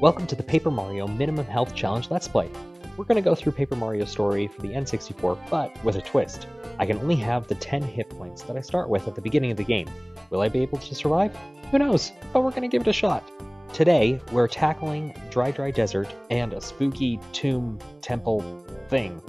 Welcome to the Paper Mario Minimum Health Challenge Let's Play. We're going to go through Paper Mario's story for the N64, but with a twist. I can only have the 10 hit points that I start with at the beginning of the game. Will I be able to survive? Who knows, but we're going to give it a shot. Today, we're tackling Dry Dry Desert and a spooky tomb temple thing.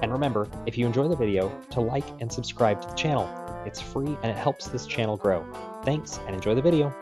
And remember, if you enjoy the video, to like and subscribe to the channel. It's free and it helps this channel grow. Thanks and enjoy the video.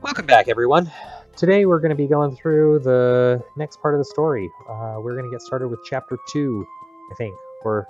Welcome back, everyone. Today we're going to be going through the next part of the story. Uh, we're going to get started with chapter 2, I think, or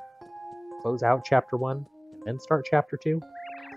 close out chapter 1 and then start chapter 2.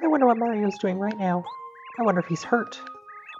I wonder what Mario's doing right now. I wonder if he's hurt.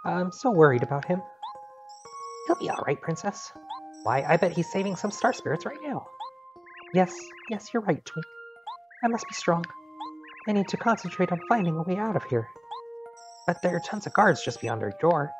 I'm so worried about him. He'll be alright, Princess. Why, I bet he's saving some star spirits right now. Yes, yes, you're right, Twink. I must be strong. I need to concentrate on finding a way out of here. But there are tons of guards just beyond our door,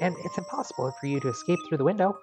and it's impossible for you to escape through the window.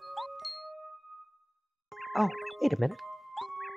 Oh, wait a minute.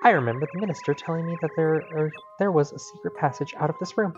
I remember the minister telling me that there er, there was a secret passage out of this room.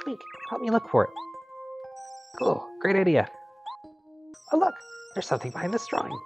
Twink, help me look for it. Cool, great idea. Oh look, there's something behind this drawing.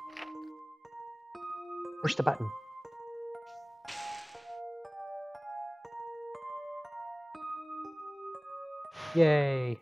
Push the button. Yay.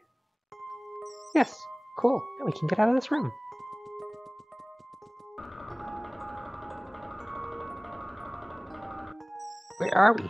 Yes, cool. Now we can get out of this room. Where are we?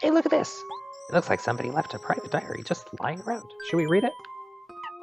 Hey, look at this! It looks like somebody left a private diary just lying around. Should we read it?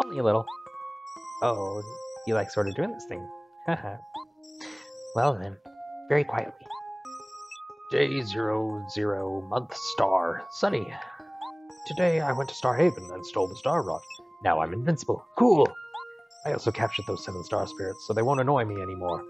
Only a little. Oh, you like sort of doing this thing. Haha. well then, very quietly. Day zero zero month star, Sunny. Today I went to Star Haven and stole the star rod. Now I'm invincible. Cool! I also captured those seven star spirits, so they won't annoy me anymore.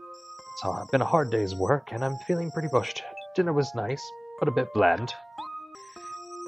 It's been a hard day's work, and I'm feeling pretty bushed. Dinner was nice, but a bit bland.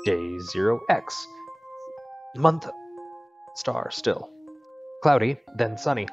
Day 0x. Month. Star still. Cloudy, then sunny.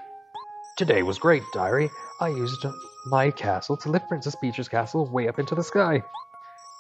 Today was great, diary. I used my castle to lift Princess Peach's castle way up into the sky.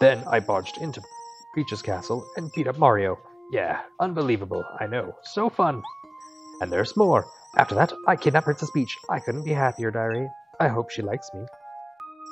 Then I barged into Peach's castle and beat up Mario. Yeah, unbelievable, I know. So fun. And there's more. After that, I kidnapped Princess Peach. I couldn't be happier, diary. I hope she likes me.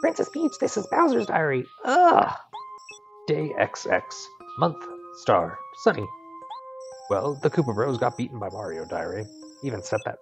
Princess Peach, this is Bowser's diary. Ugh. Day XX. Month. Star. Sunny. Well, the Koopa Bros got beaten by Mario, diary. He even set that.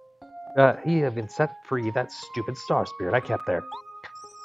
Uh, he even set free that stupid star spirit I kept there.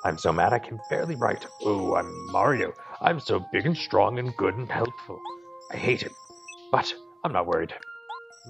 I'm so mad I can barely write. Ooh, I'm Mario. I'm so big and strong and good and helpful. I hate him. But I'm not worried.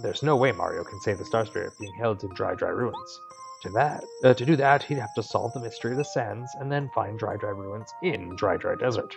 There's no way Mario can save the Star Spirit being held in Dry Dry Ruins. To that, uh, to do that, he'd have to solve the mystery of the sands and then find Dry Dry Ruins in Dry Dry Desert.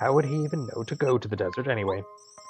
How would he even know to go to the desert anyway?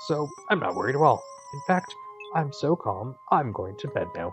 So I'm not worried at all. In fact, I'm so calm, I'm going to bed now.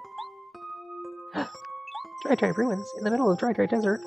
dry Dry Ruins, in the middle of Dry Dry Desert.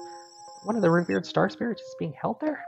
One of the revered star spirits is being held there?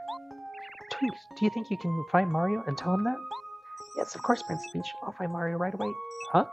Twink, do you think you can find Mario and tell him that? Yes, of course, Princess Peach. I'll find Mario right away. Huh?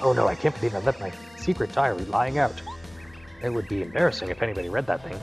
Oh no, I can't believe I left my secret diary lying out. It would be embarrassing if anybody read that thing.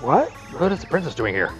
What? What is the princess doing here?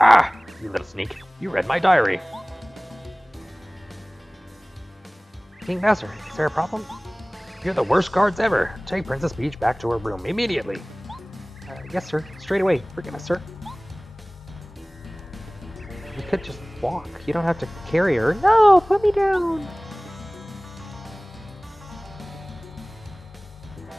Ah! You little sneak. You read my diary. King Bowser, is there a problem? You're the worst guards ever. Take Princess Peach back to her room immediately. Uh, yes, sir. Straight away. Forgive us, sir. You could just walk. You don't have to carry her. No, put me down.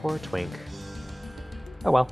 Poor Twink. Oh well.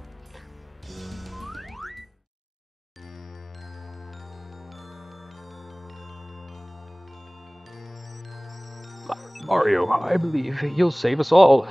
I believe you'll save us all.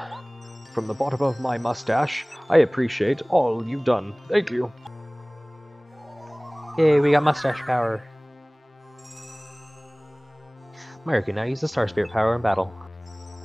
From the bottom of my mustache, I appreciate all you've done. Thank you. Yay, we got mustache power. Mario can now use the Star Spirit power in battle.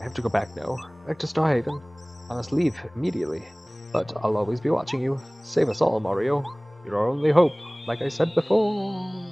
I have to go back now. Back to Star Haven. I must leave immediately. But I'll always be watching you. Save us all, Mario. You're our only hope, like I said before.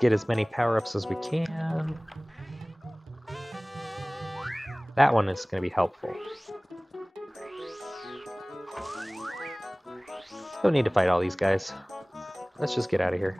Get as many power-ups as we can. That one is going to be helpful. Don't need to fight all these guys. Let's just get out of here.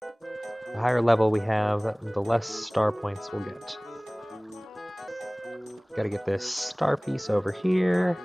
The higher level we have, the less star points we'll get. Gotta get this star piece over here.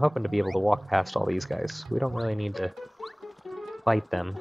Hoping to be able to walk past all these guys. We don't really need to fight them.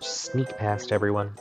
Just sneak past everyone.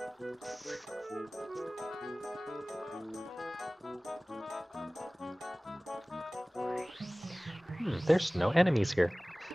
Hmm, there's no enemies here.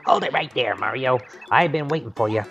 Hold it right there, Mario. I've been waiting for you.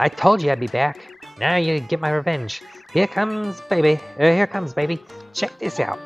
I told you I'd be back. Now you get my revenge. Here comes baby. Uh, here comes baby. Check this out.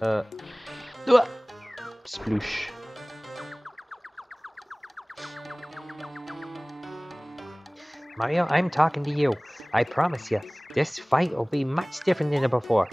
Uh, Ugh. sploosh. Mario, I'm talking to you. I promise you, this fight will be much different than before.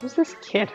Who's this kid?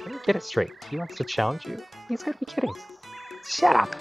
Let me get it straight. He wants to challenge you? He's gotta be kidding. Shut up!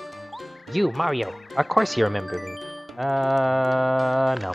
You, Mario. Of course you remember me. Uh, no.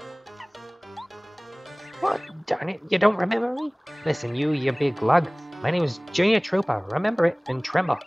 Darn it, you don't remember me? Listen, you, you big lug. My name is Junior Troopa. Remember it and tremble.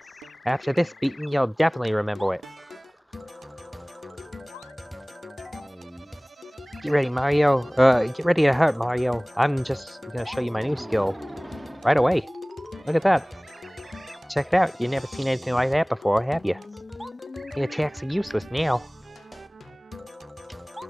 After this beating, you'll definitely remember it. Get ready, Mario. Uh, get ready to hurt, Mario. I'm just gonna show you my new skill. Right away. Look at that. Check it out. You've never seen anything like that before, have you? The attacks are useless now.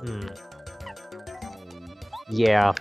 Hmm. Yeah.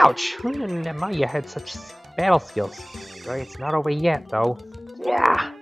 Youch! Who knew had such battle skills? Sorry, it's not over yet, though. Yeah!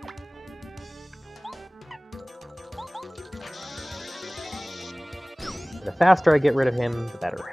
The faster I get rid of him, the better.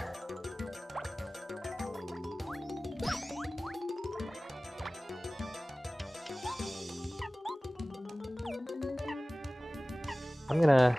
I'm gonna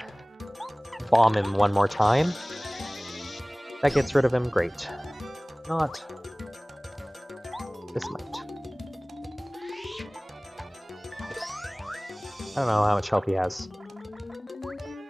bomb him one more time. That gets rid of him, great. Not this might. I don't know how much health he has.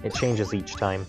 It changes each time.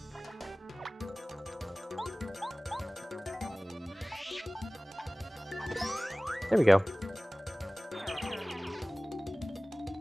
There we go.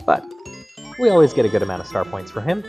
But we always get a good amount of star points for him.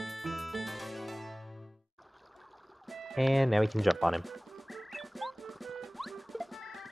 And now we can jump on him.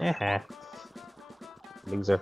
Uh-huh. Loser.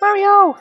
Mario!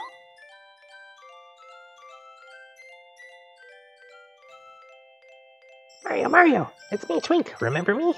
Mario, Mario! It's me, Twink. Remember me?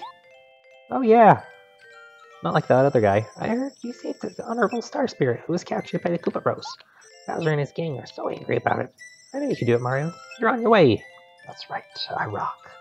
Oh yeah. Not like that other guy. I heard you saved the Honorable Star Spirit who was captured by the Koopa Bros. Bowser and his gang are so angry about it. I know you can do it, Mario. You're on your way. That's right, I rock.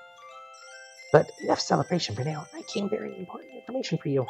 But enough celebration for now. I came bearing important information for you.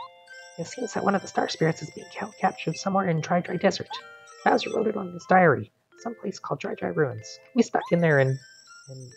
It seems that one of the Star Spirits is being captured somewhere in Dry Dry Desert. Bowser wrote it on his diary, someplace called Dry Dry Ruins. We stuck in there and, and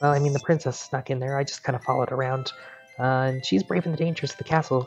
well, I mean, the princess snuck in there. I just kind of followed around. Uh, and she's braving the dangers of the castle,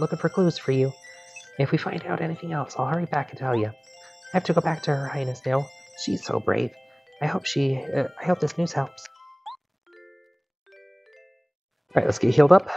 looking for clues for you. If we find out anything else, I'll hurry back and tell you. I have to go back to Her Highness now. She's so brave. I hope she. Uh, I hope this news helps. Alright, let's get healed up.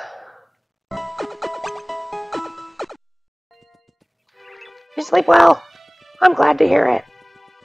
You sleep well. I'm glad to hear it.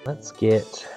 Let's get...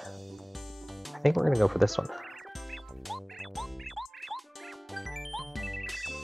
I think we're gonna go for this one.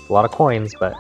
A lot of coins, but...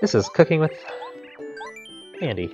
This is cooking with Andy.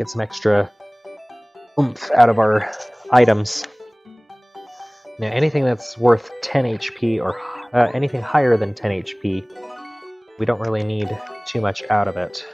Get some extra oomph out of our items. Now, anything that's worth 10 HP or uh, anything higher than 10 HP, we don't really need too much out of it.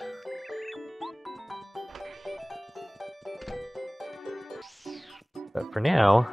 But for now,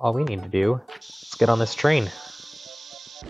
all we need to do is get on this train. So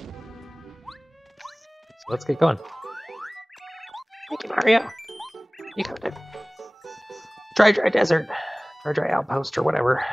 let's get going. Thank you, Mario. You got it. Dry Dry Desert. Dry Dry Outpost or whatever.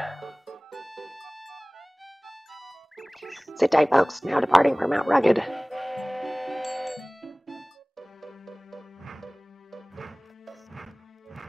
Sit tight, folks. Now departing from Mount Rugged.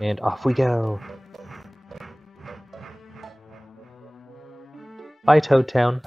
And off we go. Bye, Toad Town.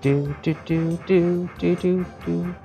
Do do do do do do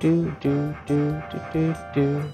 do do do do do do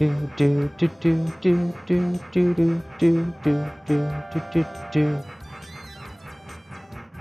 do do do do do do do do do do do do do do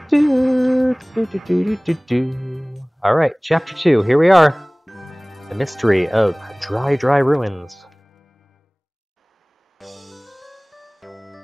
do do do do do All right, chapter two. Here we are. The mystery of Dry Dry Ruins.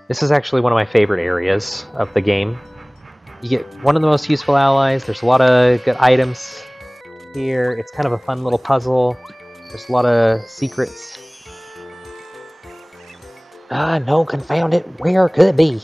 This is actually one of my favorite areas of the game. You get one of the most useful allies. There's a lot of good items here. It's kind of a fun little puzzle. There's a lot of secrets. Ah, no, confound it. Where could it be?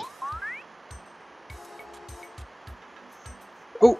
Oh!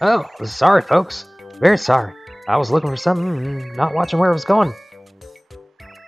Oh, sorry, folks. Very sorry. I was looking for something, not watching where it was going.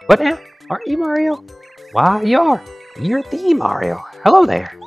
What now? Aren't you Mario? Why, you are. You're the Mario. Hello there.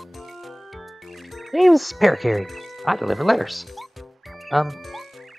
Name's Parakarry. I deliver letters. Um,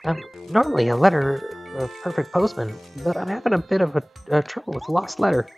I'm normally a letter a perfect postman, but I'm having a bit of a, a trouble with a lost letter.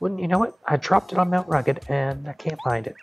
Wouldn't you know it? I dropped it on Mount Rugged and I can't find it.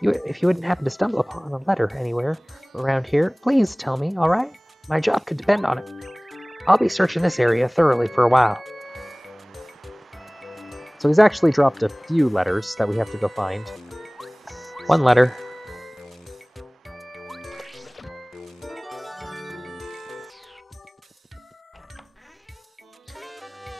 You, if you wouldn't happen to stumble upon a letter anywhere around here, please tell me, alright? My job could depend on it. I'll be searching this area thoroughly for a while. So he's actually dropped a few letters that we have to go find. One letter.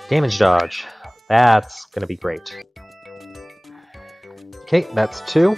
Damage dodge. That's gonna be great. Okay, that's two.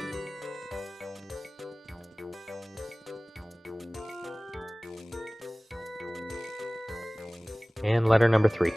And letter number three.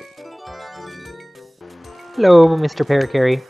Hello, Mr. Parakarry.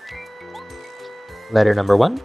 Letter number one.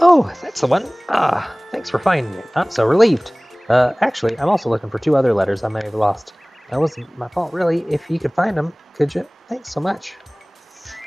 Oh, that's the one. Ah, thanks for finding it. I'm so relieved. Uh, actually, I'm also looking for two other letters I may have lost. That wasn't my fault, really. If you could find them, could you? Thanks so much.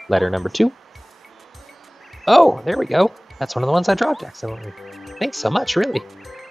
Letter number two. Oh, there we go. That's one of the ones I dropped accidentally. Thanks so much, really.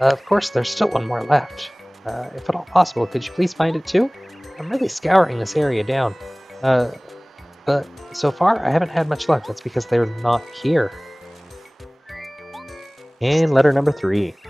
Uh, of course, there's still one more left. Uh, if at all possible, could you please find it too? I'm really scouring this area down. Uh, but so far, I haven't had much luck. That's because they're not here. And letter number three.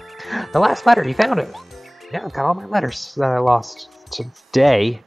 The last letter, you found it. Yeah, I've got all my letters that I lost today.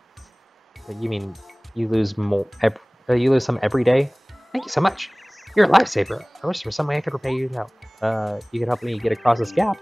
You mean you lose more? Uh, you lose some every day? Thank you so much. You're a lifesaver. I wish there was some way I could repay you now. Uh, you could help me get across this gap.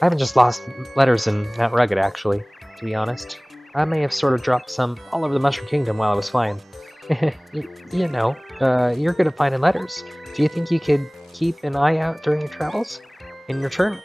I haven't just lost letters in Mount Rugged, actually, to be honest. I may have sort of dropped some all over the Mushroom Kingdom while I was flying. you, you, know, uh, you're good at finding letters. Do you think you could keep an eye out during your travels? In return,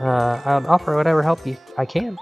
uh, I'll offer whatever help you, I can.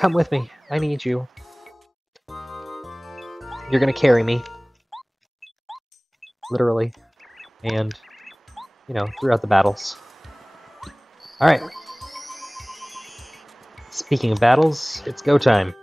Come with me. I need you. You're gonna carry me. Literally. And, you know, throughout the battles. Alright. Speaking of battles, it's go time.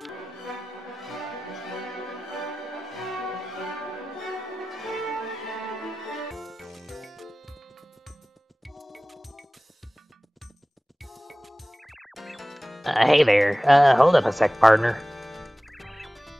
Uh, hey there, uh, hold up a sec, partner.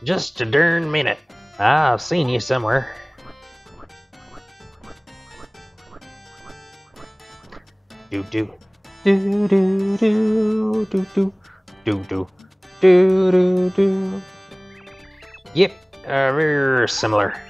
Just a darn minute. I've seen you somewhere. Do do. Do do do do do do do do do do. Yep, uh, very similar.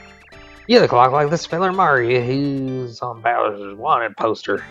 You look a lot like this fella Mario who's on Bowser's wanted poster.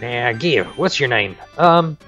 Now, give, what's your name? Um,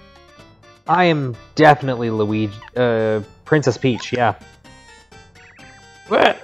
I am definitely Luigi, uh, Princess Peach, yeah. What?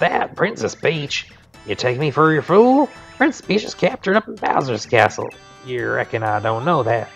That Princess Peach? You take me for your fool? Princess Peach is captured up in Bowser's castle. You reckon I don't know that?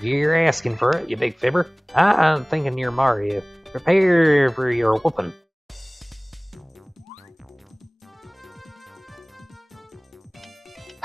You're asking for it, you big fibber. I'm thinking you're Mario. Prepare for your whooping.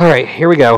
Alright, here we go.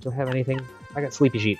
Do I have anything? I got Sleepy Sheep.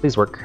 Please work.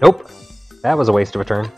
Nope. That was a waste of a turn.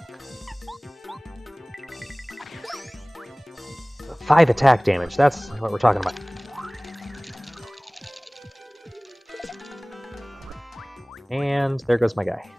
Five attack damage. That's what we're talking about. And there goes my guy.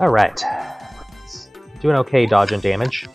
Alright. Doing okay dodging damage.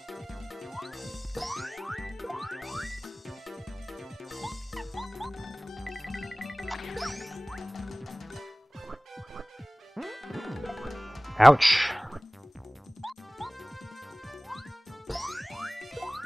Ouch.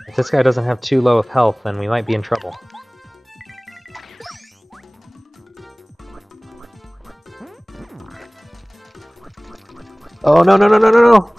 If this guy doesn't have too low of health, then we might be in trouble. Oh, no, no, no, no, no, no!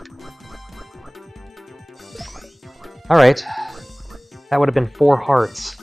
Alright. That would have been four hearts.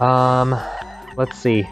Um, let's see.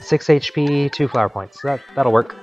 6 HP, 2 flower points. That, that'll work.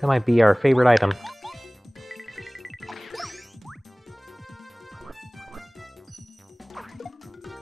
That might be our favorite item.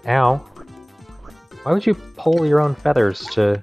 Ow. Why would you pull your own feathers to...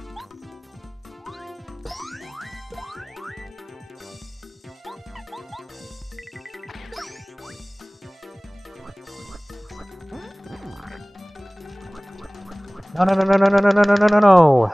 No, no, no, no, no, no, no, no, no, no, no, no!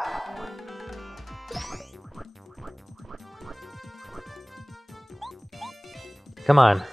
Come on.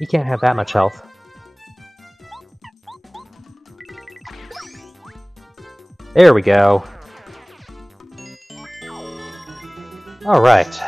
You can't have that much health. There we go. Alright.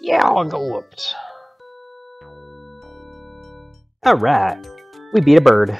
Yeah, I'll go whooped. Alright. We beat a bird.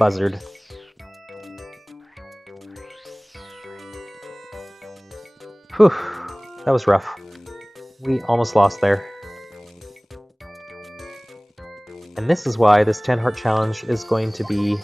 Buzzard. Whew. That was rough. We almost lost there. And this is why this 10 heart challenge is going to be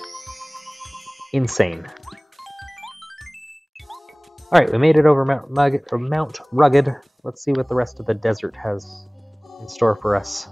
insane. Alright, we made it over Mount, Mug Mount Rugged. Let's see what the rest of the desert has in store for us.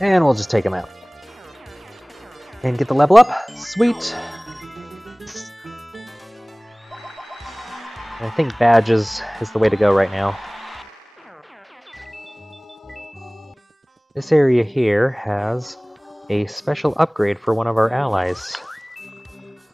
And we'll just take him out. And get the level up. Sweet. I think badges is the way to go right now. This area here has a special upgrade for one of our allies.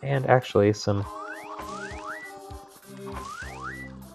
And actually some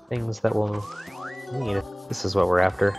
things that we'll need. This is what we're after.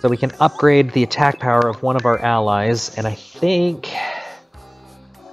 So we can upgrade the attack power of one of our allies, and I think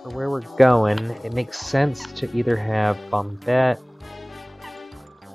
for where we're going, it makes sense to either have Bombette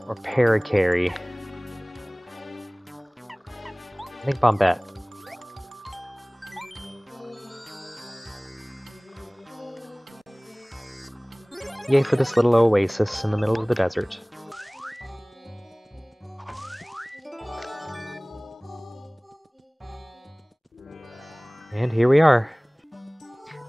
or Parakarry. I think Bombette. Yay for this little oasis in the middle of the desert. And here we are.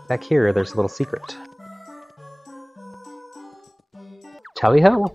Back here, there's a little secret. Tally ho!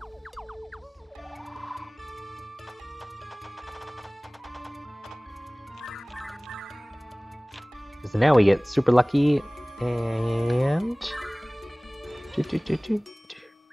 So now we get super lucky and... The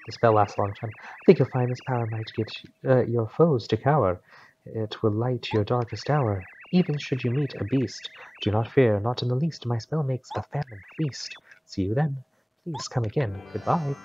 spell lasts a long time. I think you'll find this power might get uh, your foes to cower. It will light your darkest hour. Even should you meet a beast, do not fear, not in the least. My spell makes a famine feast. See you then. Please come again. Goodbye.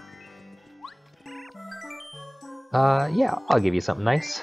Uh, yeah, I'll give you something nice.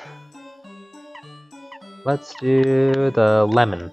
Let's do the lemon.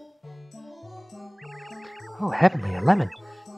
Oh, heavenly, a lemon.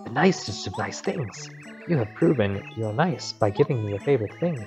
The nicest of nice things. You have proven you're nice by giving me a favorite thing.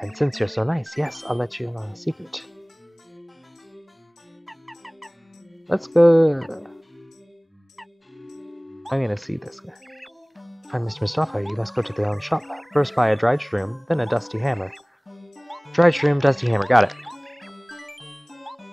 And since you're so nice, yes, I'll let you in on a secret. Let's go... I'm gonna see this guy. Find Mr. Moustafa, you must go to the own shop. First buy a dried shroom, then a dusty hammer. Dried shroom, dusty hammer, got it.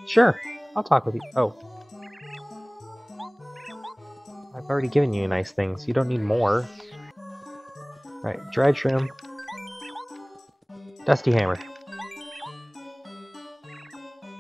Sure, I'll talk with you. Oh. I've already given you nice things. You don't need more. Right, dried shroom. Dusty hammer.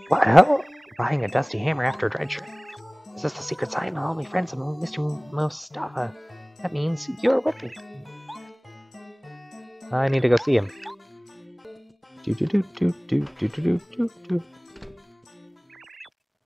What hell? Buying a dusty hammer after a dried shroom. Is this the secret sign? All my friends of Mr. Moustafa. That means you're with me. I need to go see him. Do do do do do do do do do.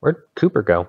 Where'd Kooper go?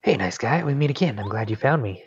Hey, nice guy. We meet again. I'm glad you found me.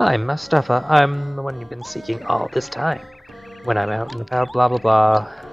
I'm Moustafa. I'm the one you've been seeking all this time. When I'm out and about, blah blah blah.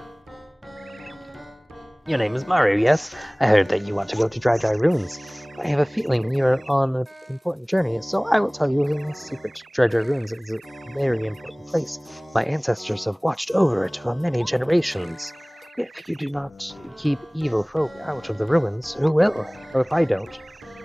Your name is Mario, yes? I heard that you want to go to Dry Dry Ruins. I have a feeling you're on an important journey, so I will tell you a secret. Dry Dry Ruins is a very important place. My ancestors have watched over it for many generations. If you do not keep evil folk out of the ruins, who will? Or if I don't,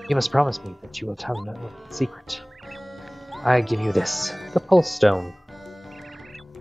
you must promise me that you will tell no secret. I give you this, the Pulse Stone.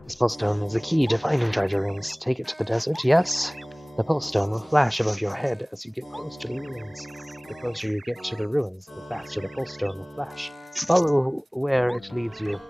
This Pulse Stone is the key to finding Dry Dry Ruins. Take it to the desert, yes? The Pulse Stone will flash above your head as you get close to the ruins. The closer you get to the ruins, the faster the Pulse Stone will flash. Follow where it leads you.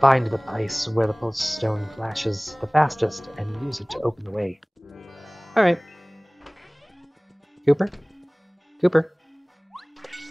Find the place where the Pulse Stone flashes the fastest and use it to open the way. Alright. Kooper? Kooper?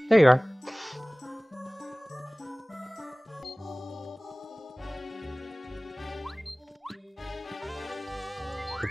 There you are.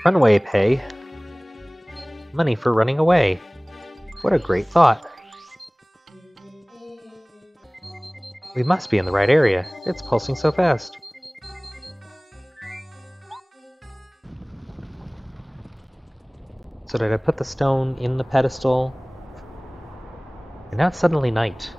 Runaway pay. Money for running away. What a great thought. We must be in the right area. It's pulsing so fast. So did I put the stone in the pedestal? And now it's suddenly night.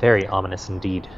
Very ominous indeed.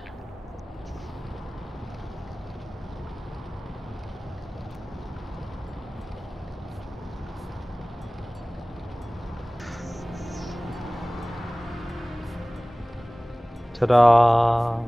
Ta-da!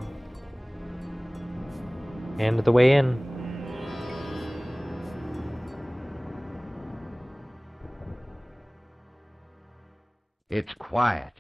And the way in. It's quiet.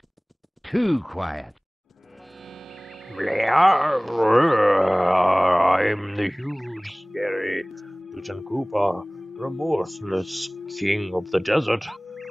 Too quiet. I'm the huge, scary Tutankoopa, remorseless king of the desert.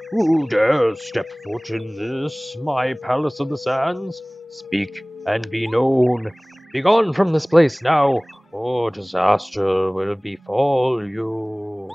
Who dares step foot in this, my palace of the sands? Speak and be known. Begone from this place now, or disaster will befall you.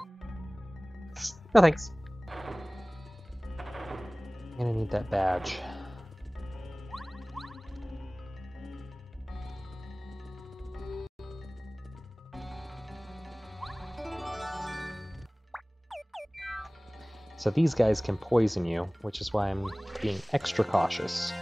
No thanks. I'm gonna need that badge. So these guys can poison you, which is why I'm being extra cautious.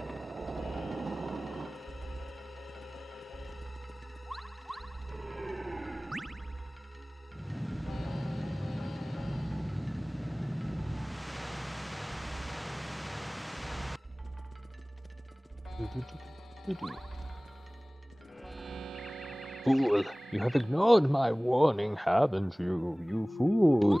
Fool, you have ignored my warning, haven't you, you fool?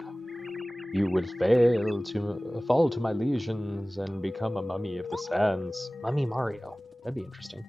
You will fail to fall to my legions and become a mummy of the sands. Mummy Mario. That'd be interesting.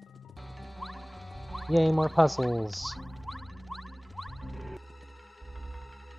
Yay, more puzzles!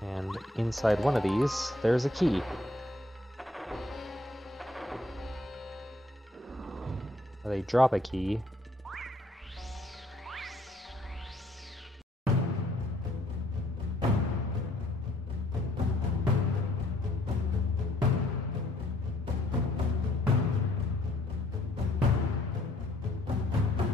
And inside one of these, there's a key. They drop a key.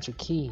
Magic key.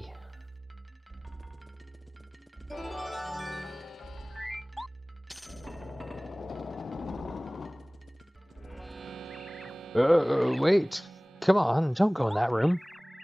Uh, wait. Come on, don't go in that room.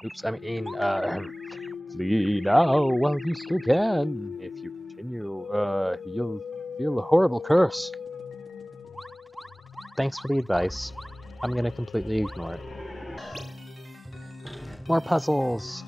Oops, I mean, uh, flee now while you still can. If you continue, uh, you'll feel a horrible curse. Thanks for the advice. I'm gonna completely ignore it. More puzzles.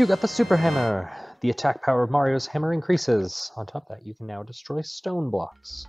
You got the Super Hammer! The attack power of Mario's hammer increases. On top of that, you can now destroy stone blocks.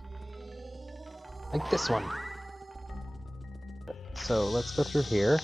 Like this one. So let's go through here.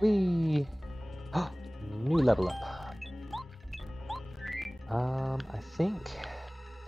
We new level up. Um, I think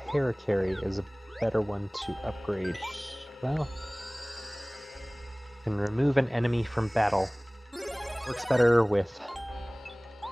Parakarry is a better one to upgrade. Well, can remove an enemy from battle. Works better with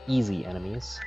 easy enemies.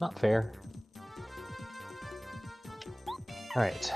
Not fair. Alright.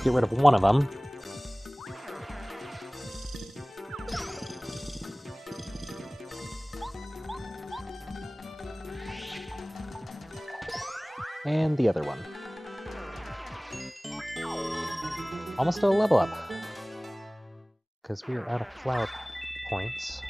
Let's get rid of one of them. And the other one. Almost a level up. Because we are out of flower points.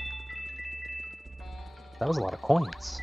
That was a lot of coins.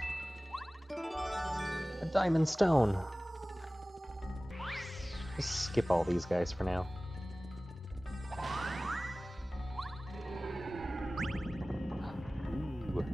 A diamond stone. Skip all these guys for now. Ooh.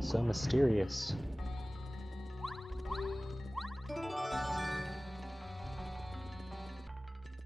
So mysterious.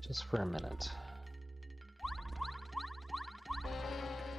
Just for a minute.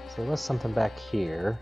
So there was something back here.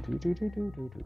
Do do do do do do.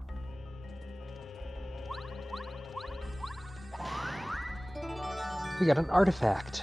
We got an artifact.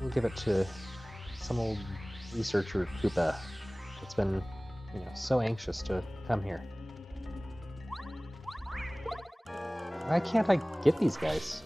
We'll give it to some old researcher Koopa that's been, you know, so anxious to come here. Why can't I get these guys?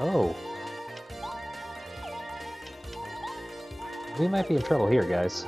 Oh. we might be in trouble here, guys.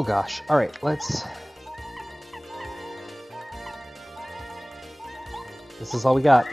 Oh gosh. Alright, let's... This is all we got.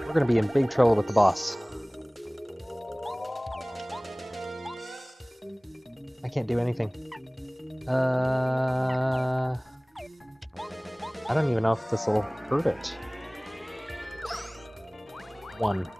We're gonna be in big trouble with the boss. I can't do anything. Uh... I don't even know if this will hurt it. One.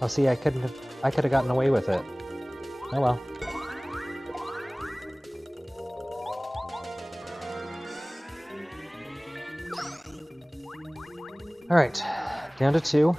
Oh, see, I couldn't have. I could have gotten away with it. Oh well. Alright, down to two.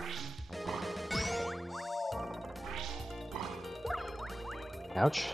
Ouch.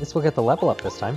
This we'll get the level up this time.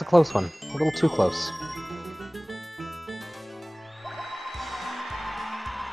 Was a close one. A little too close.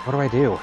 What do I do?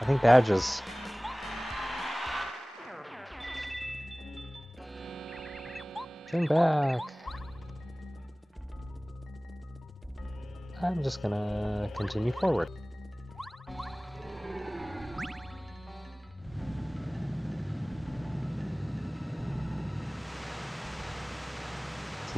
I think badges. Turn back. I'm just gonna continue forward.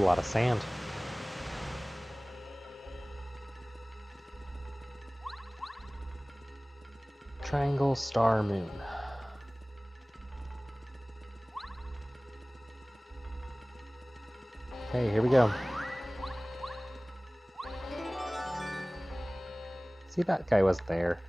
A lot of sand. Triangle, star, moon. Okay, here we go. See, that guy was there.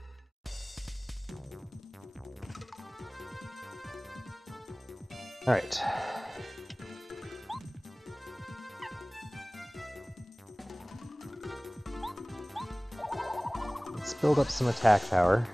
Alright. Build up some attack power.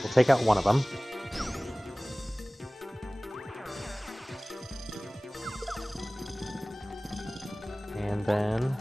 We'll take out one of them. And then...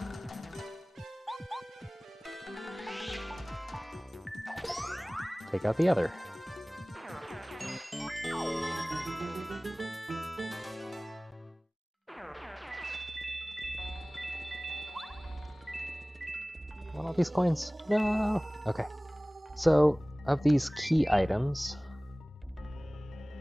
Take out the other. These coins? No! Okay. So, of these key items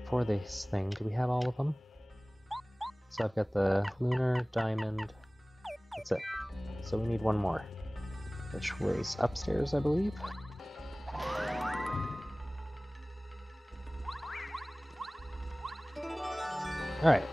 for this thing, do we have all of them? So I've got the lunar, diamond, that's it. So we need one more, which was upstairs, I believe. Alright.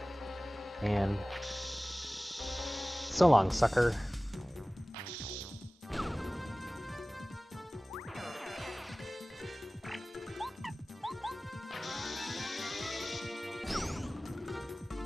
And so long, sucker.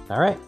Alright.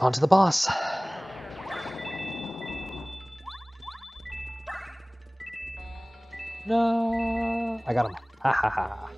On to the boss. No, I got him. Ha ha ha.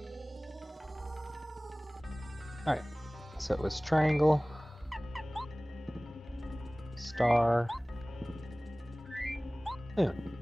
Alright, so it was triangle, star, moon.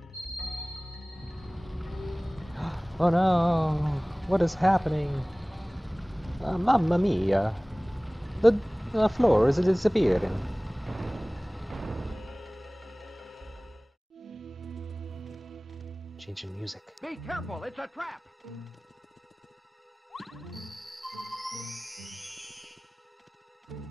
Oh no, what is happening? Uh, mamma mia, the, the floor is disappearing. Changing music. Be careful, it's a trap!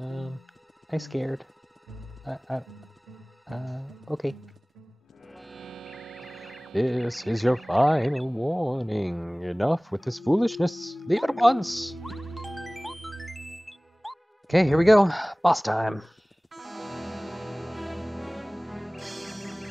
Um, I scared. I, I, uh, okay. This is your final warning. Enough with this foolishness. Leave at once. Okay, here we go. Boss time.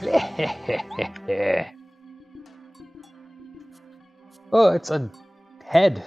oh, it's a head.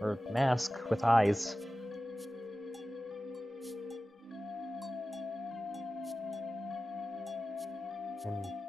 Or mask with eyes.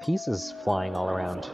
Pieces flying all around.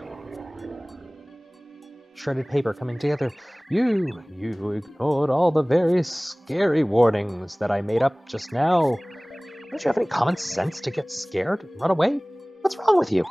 Shredded paper coming together. You, you ignored all the very scary warnings that I made up just now. Don't you have any common sense to get scared and run away? What's wrong with you?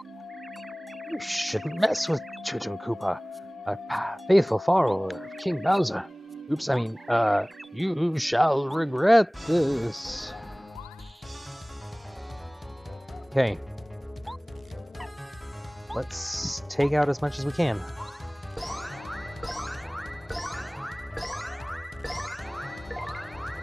You shouldn't mess with Tutankoopa, a faithful follower of King Bowser. Oops, I mean, uh, you shall regret this. Okay. Let's take out as much as we can.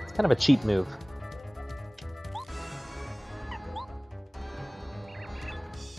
It's kind of a cheap move.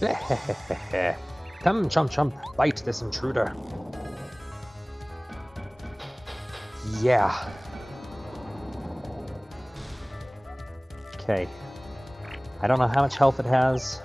Come, Chomp Chomp, bite this intruder. Yeah. Okay. I don't know how much health it has.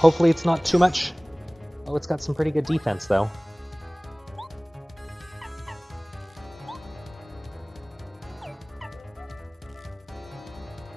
Hopefully it's not too much. Oh, it's got some pretty good defense, though.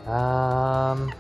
Um...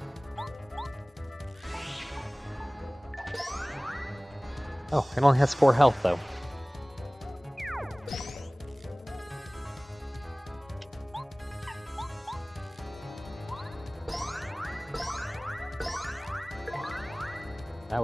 Oh, it only has four health, though.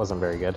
Wasn't very good.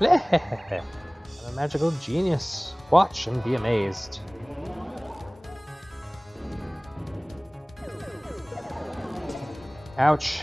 I'm a magical genius. Watch and be amazed. Ouch.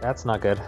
That's not good.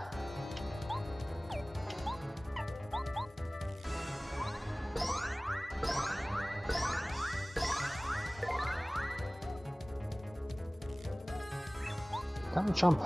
Jump.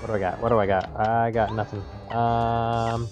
What do I got? What do I got? I got nothing. Um...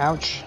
Ouch.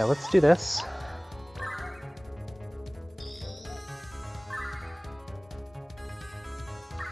Yeah, let's do this.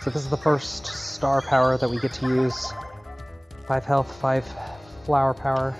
So this is the first star power that we get to use. 5 health, 5 flower power.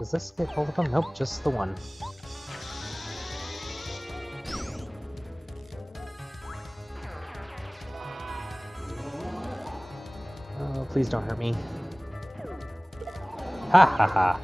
Does this get both of them? Nope, just the one. Oh, please don't hurt me. Ha ha ha.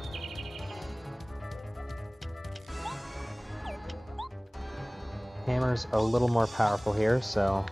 Hammer's a little more powerful here, so...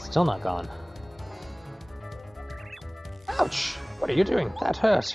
Still not gone. Ouch! What are you doing? That hurt.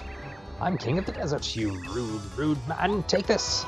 I'm king of the desert, you rude, rude man. Take this.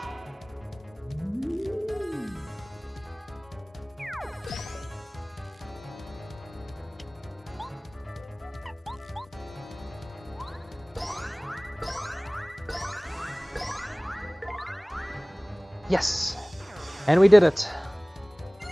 And we did it!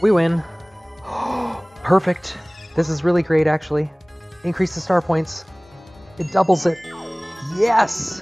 We win. Perfect. This is really great, actually. Increase the star points. It doubles it. Yes!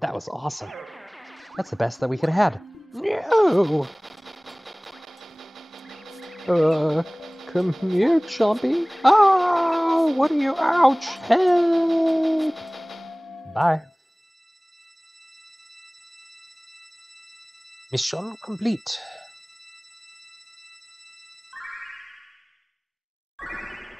That was awesome. That's the best that we could have had. No! Uh, come here, Chompy. Oh, what are you? Ouch! Help! Bye. Mission complete.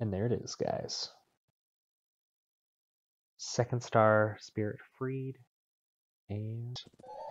And there it is, guys. Second star, spirit freed. And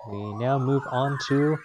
we now move on to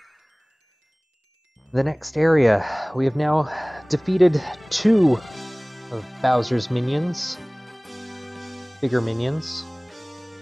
the next area. We have now defeated two of Bowser's minions. Bigger minions.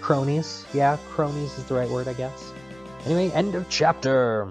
Cronies. Yeah, cronies is the right word, I guess. Anyway, end of chapter.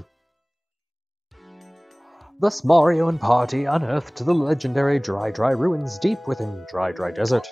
Thus Mario and party unearthed the legendary Dry Dry ruins deep within Dry Dry Desert.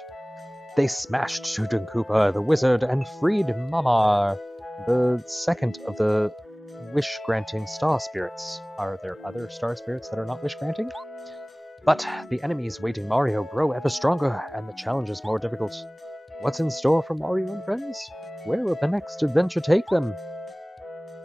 They smashed Koopa the wizard and freed Mamar, the second of the wish granting star spirits. Are there other star spirits that are not wish granting? But the enemies waiting Mario grow ever stronger, and the challenges more difficult. What's in store for Mario and friends? Where will the next adventure take them?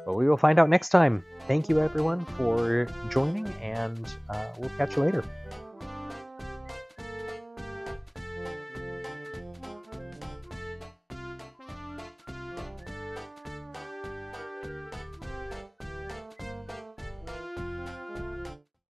Well, we will find out next time. Thank you, everyone, for joining, and uh, we'll catch you later.